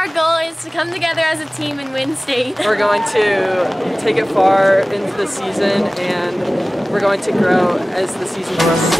our goal is to come together as a team and win state. We're going to take it far into the season and we're going to grow as the season goes.